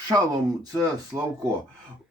Шалом, це Славко.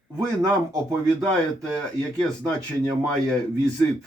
Ви нам оповідаєте, яке значення має візит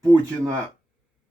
Путіна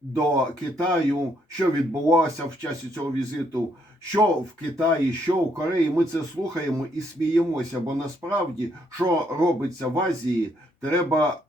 до Китаю, що відбулося в часі цього візиту, що в Китаї, що в Кореї. Ми це слухаємо і сміємося, бо насправді, що робиться в Азії, треба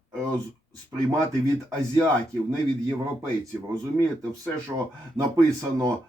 сприймати від азіатів, не від європейців. Розумієте, все, що написано.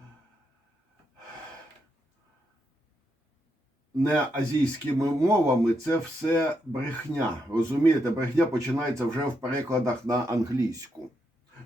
Не азійськими мовами, це все брехня. Розумієте, брехня починається вже в перекладах на англійську.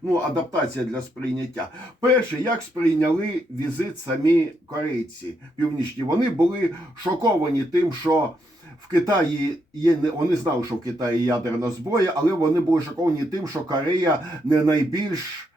Ну, адаптація для сприйняття. Перше, як сприйняли візит самі корейці північні, вони були шоковані тим, що в Китаї є не вони знали, що в Китаї ядерна зброя, але вони були шоковані тим, що Корея не найбільш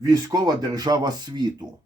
військова держава світу.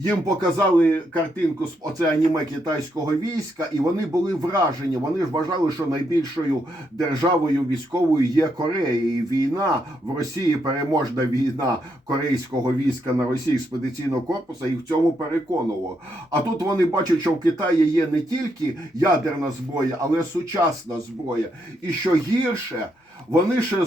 Їм показали картинку з оце аніме китайського війська, і вони були вражені. Вони ж вважали, що найбільшою державою військовою є Корея. І війна в Росії переможна війна корейського війська на Росії експедиційного корпусу їх в цьому переконувало. А тут вони бачать, що в Китаї є не тільки ядерна зброя, але сучасна зброя. І що гірше, вони ще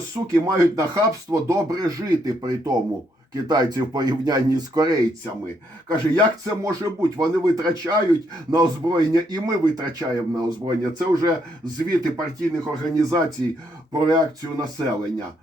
суки мають нахабство добре жити при тому китайців в порівнянні з корейцями. Каже, як це може бути? Вони витрачають на озброєння, і ми витрачаємо на озброєння. Це вже звіти партійних організацій про реакцію населення.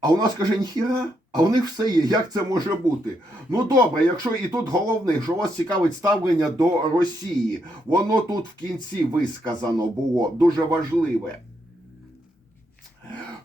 А у нас каже, ніхіра, а у них все є. Як це може бути? Ну добре, якщо і тут головне, що вас цікавить ставлення до Росії, воно тут в кінці висказано було дуже важливе.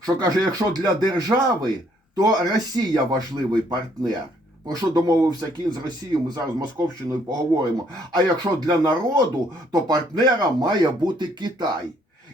Що каже, якщо для держави, то Росія важливий партнер. Про що домовився Кін з Росією, ми зараз з Московщиною поговоримо. А якщо для народу, то партнером має бути Китай.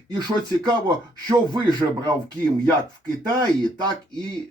І що цікаво, що вижебрав Кім як в Китаї, так і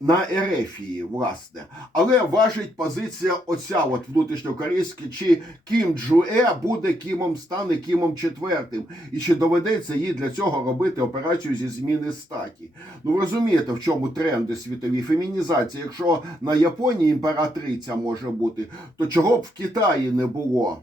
на Ерефії, власне. Але важить позиція оця от внутрішньокорейська, чи Кім Джуе буде Кімом, стане Кімом четвертим, і чи доведеться їй для цього робити операцію зі зміни статі. Ну ви розумієте, в чому тренди світові фемінізація. Якщо на Японії імператриця може бути, то чого б в Китаї не було?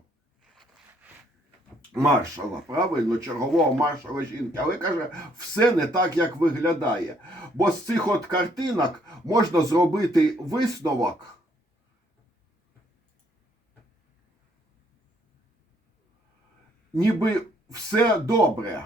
Маршала, правильно, чергового маршала жінки. Але каже, все не так, як виглядає. Бо з цих от картинок можна зробити висновок. Ніби все добре.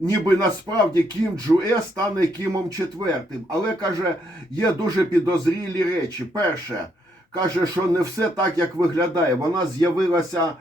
Ніби насправді Кім Джуе стане Кімом четвертим. Але каже, є дуже підозрілі речі. Перше, каже, що не все так, як виглядає. Вона з'явилася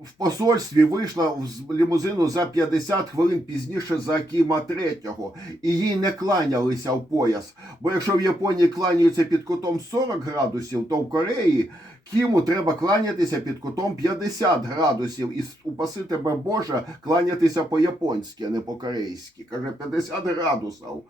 в посольстві вийшла з лімузину за 50 хвилин пізніше за Кіма третього, і їй не кланялися в пояс. Бо якщо в Японії кланяються під кутом 40 градусів, то в Кореї Кіму треба кланятися під кутом 50 градусів. І упаси тебе Боже, кланятися по-японськи, а не по-корейськи. Каже, 50 градусів.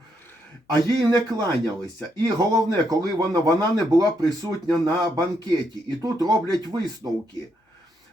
А їй не кланялися. І головне, коли вона, вона не була присутня на банкеті. І тут роблять висновки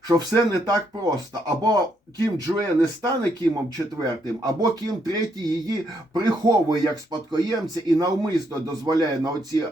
що все не так просто. Або Кім Джуе не стане Кімом четвертим, або Кім третій її приховує як спадкоємця і навмисно дозволяє на оці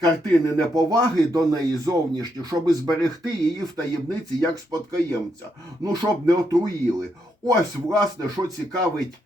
картини неповаги до неї зовнішні, щоб зберегти її в таємниці як спадкоємця. Ну, щоб не отруїли. Ось, власне, що цікавить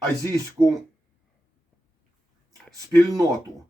азійську спільноту.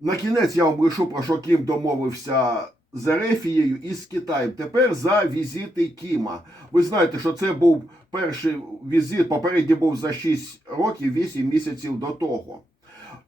На кінець я вам лишу про що Кім домовився з Ерефією і з Китаєм. Тепер за візити Кіма. Ви знаєте, що це був перший візит, попередній був за 6 років, 8 місяців до того.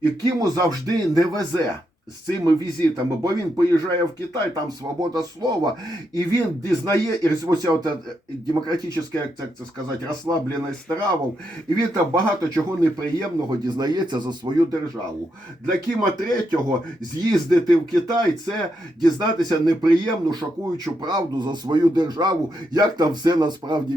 І Кіму завжди не везе. З цими візитами, бо він поїжджає в Китай, там свобода слова, і він дізнає, і ось от демократичне, як це, сказати, розслабленість стравом, і він там багато чого неприємного дізнається за свою державу. Для Кіма третього з'їздити в Китай це дізнатися неприємну, шокуючу правду за свою державу, як там все насправді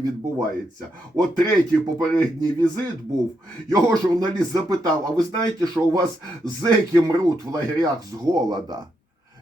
відбувається. От третій попередній візит був. Його журналіст запитав: а ви знаєте, що у вас зеки мруть в лагерях з голода?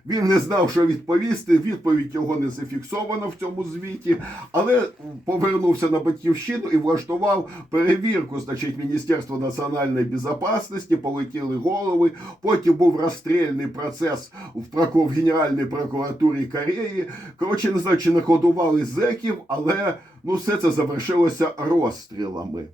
Він не знав, що відповісти. Відповідь його не зафіксована в цьому звіті, але повернувся на батьківщину і влаштував перевірку. Значить, Міністерство національної безпечності, полетіли голови. Потім був розстрільний процес в в Генеральній прокуратурі Кореї. Коротше, не знаю, чи накодували зеків, але ну все це завершилося розстрілами.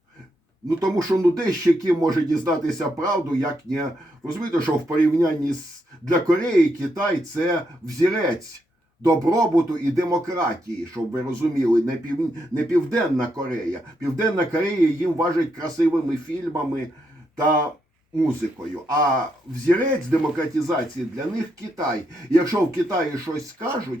Ну тому що ну де ще ким може дізнатися правду, як не розумієте, що в порівнянні з для Кореї Китай це взірець добробуту і демократії, щоб ви розуміли, не пів не Південна Корея. Південна Корея їм важить красивими фільмами та музикою. А взірець демократизації для них Китай. Якщо в Китаї щось скажуть,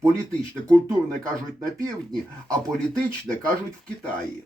політичне, культурне кажуть на півдні, а політичне кажуть в Китаї.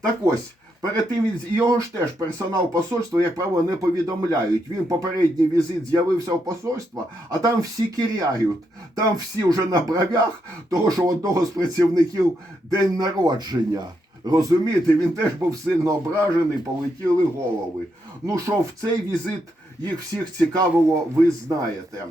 Так ось. Перед тим його ж теж персонал посольства, як правило, не повідомляють. Він попередній візит з'явився в посольство, а там всі киряють. Там всі вже на бровях, того що одного з працівників день народження. Розумієте, він теж був сильно ображений, полетіли голови. Ну що в цей візит їх всіх цікавило, ви знаєте.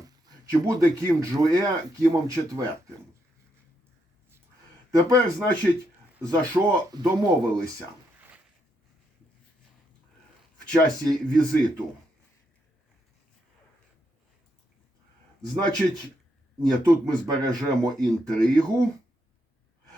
Чи буде Кім Джуе Кімом четвертим? Тепер, значить, за що домовилися? В часі візиту. Значить, ні, тут ми збережемо інтригу.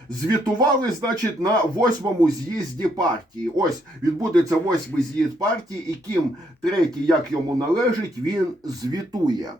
Звітували, значить, на восьмому з'їзді партії. Ось відбудеться восьмий з'їзд партії, і Кім третій, як йому належить, він звітує.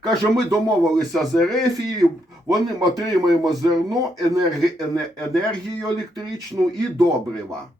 Каже, ми домовилися з Ерефією, вони ми отримуємо зерно, енергію електричну і добрива.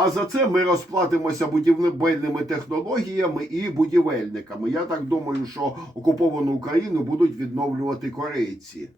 А за це ми розплатимося будівельними технологіями і будівельниками. Я так думаю, що окуповану Україну будуть відновлювати корейці.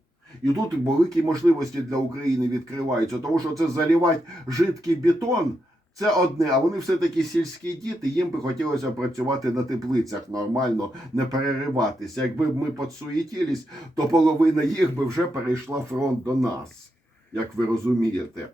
І тут великі можливості для України відкриваються, тому що це заливати жидкий бетон. Це одне, а вони все-таки сільські діти, їм би хотілося працювати на теплицях нормально, не перериватися. Якби ми подсуетились, то половина їх би вже перейшла фронт до нас, як ви розумієте.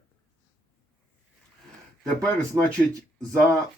Тепер, значить, за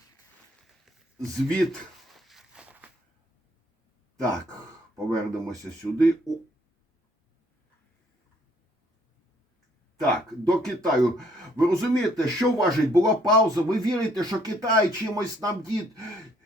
звіт. Так, повернемося сюди. Так, до Китаю. Ви розумієте, що важить? Була пауза. Ви вірите, що Китай чимось снабдить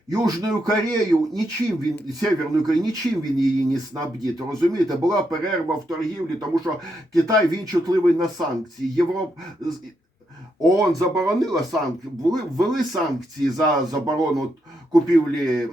Южну Корею? Нічим він, Северну Корею, нічим він її не снабдить. Розумієте, була перерва в торгівлі, тому що Китай він чутливий на санкції. Європ... ООН заборонила санкції, ввели санкції за заборону купівлі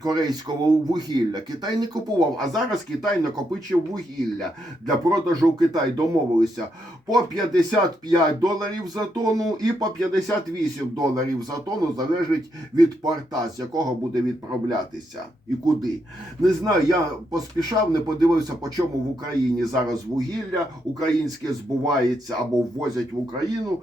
корейського вугілля. Китай не купував, а зараз Китай накопичив вугілля для продажу в Китай. Домовилися по 55 доларів за тонну і по 58 доларів за тонну залежить від порта, з якого буде відправлятися і куди. Не знаю, я поспішав, не подивився, по чому в Україні зараз вугілля українське збувається або ввозять в Україну.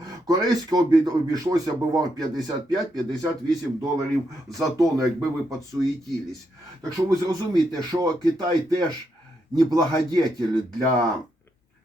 Корейське обійшлося би вам 55-58 доларів за тонну, якби ви подсуетились. Так що ви зрозумієте, що Китай теж не благодетель для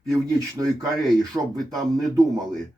Північної Кореї, щоб ви там не думали.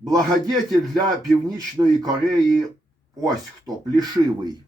Благодетель для Північної Кореї ось хто плішивий.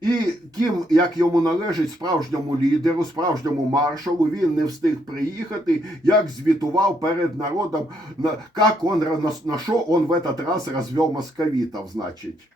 І Кім, як йому належить справжньому лідеру, справжньому маршалу, він не встиг приїхати, як звітував перед народом, на, как он, на, що он в этот раз розвел московитов, значить.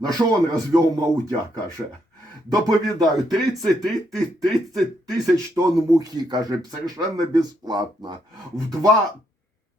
На що он розвел Маудя, каже. Доповідаю, 33 ти- 30 тисяч тонн мухи, каже, совершенно безплатно. В два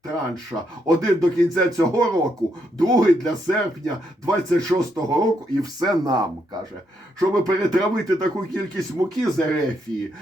транша. Один до кінця цього року, другий для серпня 26-го року, і все нам каже. Щоб перетравити таку кількість муки з Ерефії,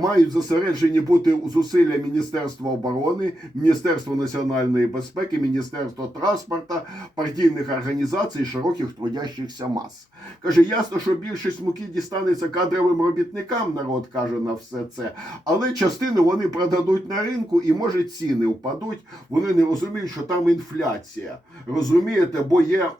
мають зосереджені бути зусилля Міністерства оборони, Міністерства національної безпеки, Міністерства транспорту, партійних організацій, широких трудящихся мас. Каже, ясно, що більшість муки дістанеться кадровим робітникам, народ каже на все це, але частину вони продадуть на ринку і, може, ціни впадуть. Вони не розуміють, що там інфляція. Розумієте, бо є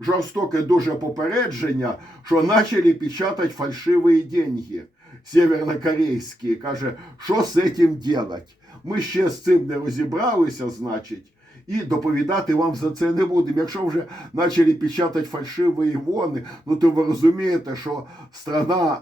жорстоке дуже попередження, що почали печатати фальшиві деньги севернокорейські. Каже, що з цим делать? Ми ще з цим не розібралися, значить. І доповідати вам за це не будемо. Якщо вже почали печатати фальшиві вони, ну то ви розумієте, що страна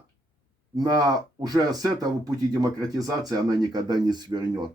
на уже с этого пути демократизации она никогда не свернет.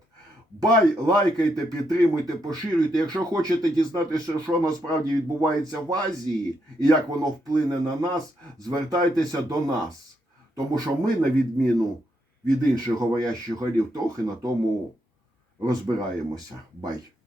Бай, лайкайте, підтримуйте, поширюйте. Якщо хочете дізнатися, що насправді відбувається в Азії і як воно вплине на нас, звертайтеся до нас. Тому що ми, на відміну від інших говорящих голів, трохи на тому розбираємося. Бай.